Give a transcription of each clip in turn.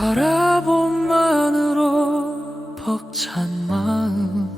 바라봄만으로 벅찬 마음.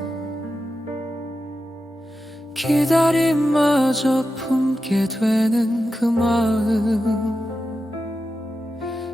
기다림마저 품게 되는 그 마음.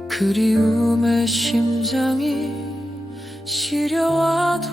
그리움에 심장이 시려와도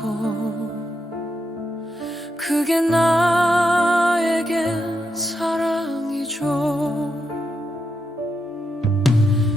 그게 나에게 사랑이죠.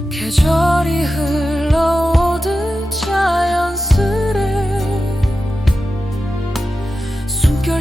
계절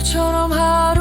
children how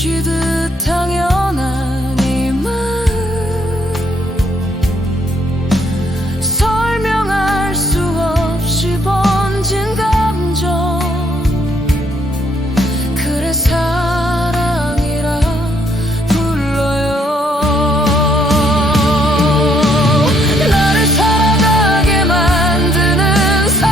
shiver